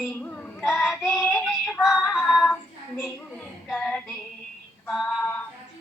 లింగదేవా లింగదేవా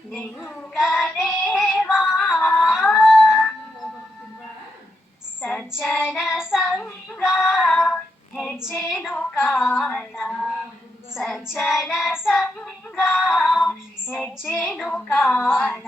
లింగదేవా సజ్జన సంగా హెచ్చెను కాల సజ్జన సంగా హెచ్చెను కాల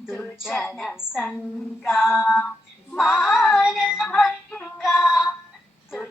దుర్జన సంగా. మానభ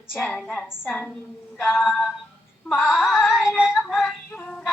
ದುರ್ಜನ ಸಂಗ ಮಾನಭಂಗ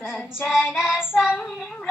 ದುರ್ಜನ ಸಂಗ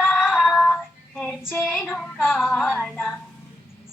ಮಾನಭಂಗ ಸಜ್ಜನ ಸಂಗ ಹೆಚ್ಚೇನು ಕಾಲ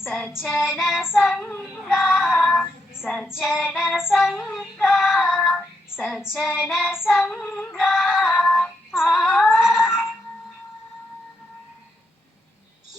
ಸಜ್ಜನ ಸಂಗ ಸಜ್ಜನ ಸಂಗ ಸಜ್ಜನ ಸಂಗ ಆ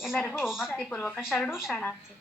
ಎಲ್ಲರಿಗೂ ಭಕ್ತಿಪೂರ್ವಕ ಶರಣು ಶರಣಾರ್ಥಿ